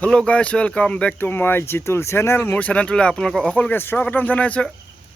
Hello' guys welcome back to my Jitul channel মোৰ চেনেলটোলৈ আপোনালোকক সকলোকে স্বাগতম জনাইছোঁ।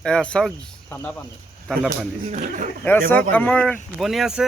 এয়া চাওক ঠাণ্ডা পানী। ঠাণ্ডা পানী। এয়া চাওক আমাৰ বনি আছে।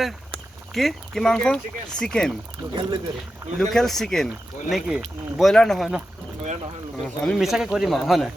কি? কি মাংস? চিকেন লোকেল চিকেন নেকি? ব্ৰইলাৰ নহয় ন? আমি মিছাকৈ কৈ দিম আৰু হয় নাই।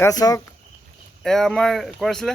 এয়া চাওক এয়া আমাৰ ক'ৰ আছিলে?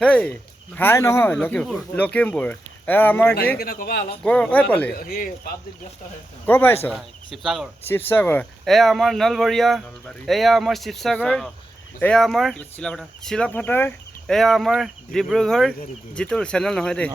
হেই হাই নহয় লখিম লখিমপুৰ। এয়া আমাৰ কি? ক'ৰ পালি। ক'ৰ পাইছ শিৱসাগৰ। শিৱসাগৰ। এয়া আমাৰ নলবৰীয়া। এয়া আমাৰ শিৱসাগৰ। এয়া আমাৰ চিলাপথাৰ এয়া আমাৰ ডিব্ৰুগড়। যিটো চেনেল নহয় দেই।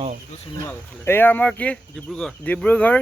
এয়া আমাৰ কি? ডিব্ৰুগড়। ডিব্ৰুগড়।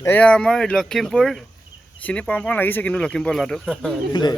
এয়া আমাৰ লখিমপুৰ। চিনি পাওঁ পাওঁ লাগিছে কিন্তু লখিমপুৰ ল'ৰাটোক দেই।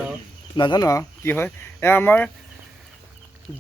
নাজানো আৰু কি হয়। এয়া আমাৰ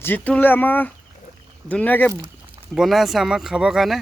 যিটোলৈ আমাৰ ধুনীয়াকৈ বনাই আছে আমাক খাবৰ কাৰণে।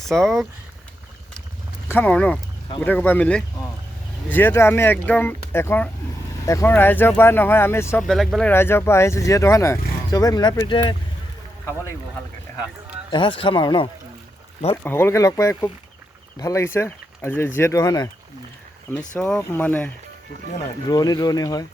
চাওক। খাম আৰু ন? গোটেই সোপা মিলি। যিহেতু আমি একদম এখন এখন ৰাইজৰ পৰা নহয় আমি চব বেলেগ বেলেগ ৰাইজৰ পৰা আহিছোঁ যিহেতু হয় নহয়? চবেই মিলা প্ৰীতিৰে খাব লাগিব ভালকৈ এসাঁজ। খাম আৰু ন? ভালো সকলোকে লগ পাই খুব ভালো লাগিছে আজি যিহেতু হয় নাই আমি চব মানে দূৰণি দূৰণি হয়।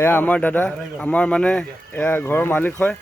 এয়া আমাৰ দাদা আমাৰ মানে এয়া ঘৰৰ মালিক হয়।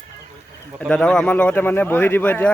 দাদাও আমাৰ লগতে মানে বহি দিব এতিয়া।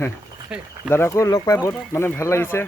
দাদাকো লগ পাই বহুত মানে ভালো লাগিছে।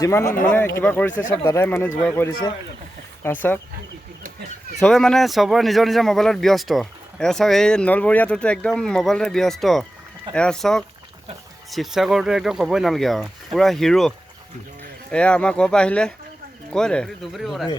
যিমান মানে কিবা কৰিছে চব দাদাই মানে যোগাৰ কৰি দিছে। তাৰপিছত চবে মানে চবৰে নিজৰ নিজৰ মোবাইলত ব্যস্ত। এয়া চাওক এই নলবৰীয়াটোতো একদম মোবাইলতে ব্যস্ত। এয়া চাওক শিৱসাগৰটো একদম ক'বই নালাগে আৰু। পূৰা হিৰ' এয়া আমাৰ ক'ৰ পৰা আহিলে? কৈ দে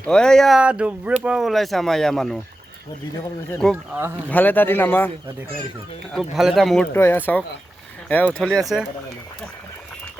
অ এয়া ধুবুৰীৰ পৰা ওলাইছে আমাৰ ইয়াৰ মানুহ। খুব ভালো এটা দিন আমাৰ খুব ভালো এটা মুহূৰ্ত এয়া চাওক। এয়া উঠলি আছে।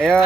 এয়া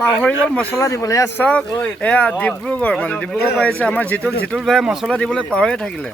পাহৰি গ'ল মছলা দিবলৈ। এয়া চাওক এয়া ডিব্ৰুগড় মানে। ডিব্ৰুগড় পৰা আহিছে আমাৰ জিতুল। জিতুল ভাই মছলা দিবলৈ পাহৰিয়ে থাকিলে।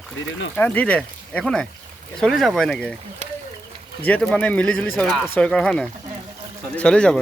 দি দে একো নাই। চলি যাব এনেকৈ। যিহেতু মানে মিলি জুলি চৰ- চৰকাৰ হয় নাই। চলি যাব।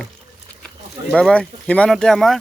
Bye bye. সিমানতে আমাৰ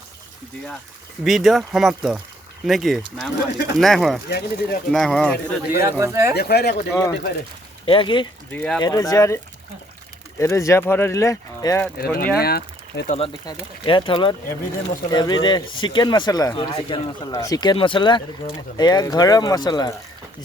ভিডিঅ' সমাপ্ত। নে কি নাই হোৱা। নাই হোৱা। এয়া কি? এইটো জিৰা এইটো জিৰা পাউডাৰ দিলে। এয়া ধনিয়া। এয়া থলত everyday chicken masala. Chicken masala. এয়া ঘৰৰ মছলা।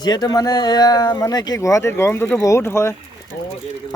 যিহেতু মানে এয়া মানে কি, গুৱাহাটীত গৰমটোতো বহুত হয়।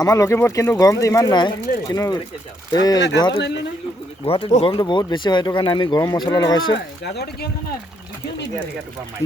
আমাৰ লখিমপুৰত কিন্তু গৰমটো ইমান নাই কিন্তু এই গুৱাহাটীত গুৱাহাটীত গৰমটো বহুত বেছি হয় সেইটো কাৰণে আমি গৰম মছলা লগাইছোঁ।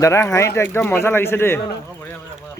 দাদা হাঁহিটো একদম মজা লাগিছে দেই।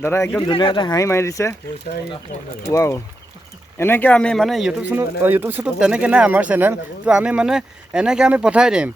দাদা একদম ধুনীয়া এটা হাঁহি মাৰি দিছে। ৱাও। এনেকৈ আমি মানে ইউটিউব চেনেল ইউটিউব চেনেল তেনেকৈ নাই আমাৰ চেনেল। তো আমি মানে এনেকৈ আমি পঠাই দিম।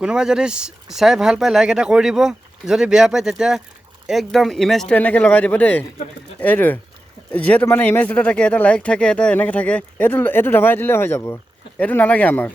কোনোবাই যদি চাই ভাল পায় লাইক এটা কৰি দিব। যদি বেয়া পায় তেতিয়া একদম ইমেজটো এনেকৈ লগাই দিব দেই। এইটো। যিহেতু মানে ইমেজ দুটা থাকে এটা লাইক থাকে এটা এনেকৈ থাকে এইটো এইটো দবাই দিলে হৈ যাব। এইটো নালাগে আমাক।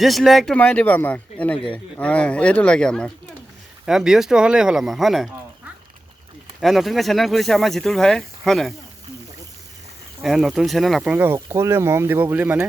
ডিছলাইকটো মাৰি দিব আমাক এনেকৈ। অঁ এইটো লাগে আমাক। ভিউজটো হ'লেই হ'ল আমাৰ হয় নাই? এ নতুনকৈ চেনেল খুলিছে আমাৰ জিতুল ভাই হয় নাই? এ নতুন চেনেল আপোনালোকে সকলোৱে মৰম দিব বুলি মানে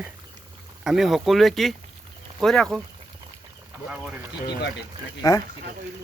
আমি সকলোৱে কি কৈ দে আকৌ।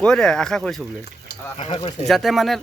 কৈ দে আশা কৰিছোঁ বুলি। যাতে মানে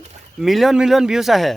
মিলিয়ন মিলিয়ন ভিউজ আহে।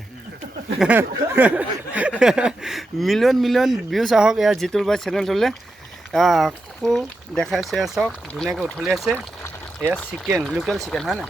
মিলিয়ন মিলিয়ন ভিউজ আহক এয়া জিতুল বাই চেনেলটোলৈ আকৌ দেখাইছে চাওক ধুনীয়াকৈ উঠলি আছে। এয়া চিকেন লোকেল চিকেন হয় নাই?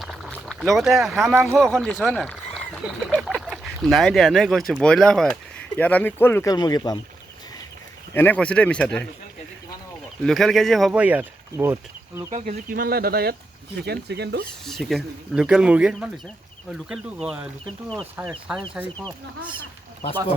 লগতে হাঁহ মাংস এখন দিছোঁ হয় নাই? নাই দিয়া এনেই কৈছোঁ ব্ৰইলাৰ হয়। ইয়াত আমি ক'ত লোকেল মুৰ্গী পাম? এনে কৈছোঁ দেই মিছাতে। লোকেল কেজি হ'ব ইয়াত বহুত। লোকেল কেজি কিমান লয় দাদা ইয়াত? চিকেন চিকেনটো চিকেন লোকেল মুৰ্গী। লোকেলটো লোকেলটো চাৰে চাৰে চাৰিশ পাঁচশো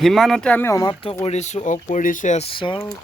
সিমানতে আমি সমাপ্ত কৰি দিছোঁ অফ কৰি দিছোঁ চাওক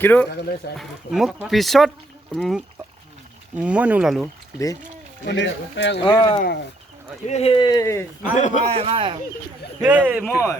কিন্তু মোক পিছত মই নোলালোঁ দেই মই।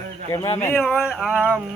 হয়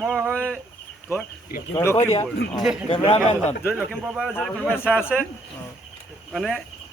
মই লখিমপুৰ। লখিমপুৰৰ পৰা যদি কোনোবাই চাই আছে। মানে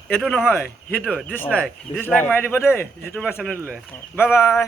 এইটো নহয় সেইটো ডিছলাইক ডিছলাইক মাৰি দিব দেই যিটো বা চেনেললৈ বাই বাই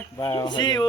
চি ইউ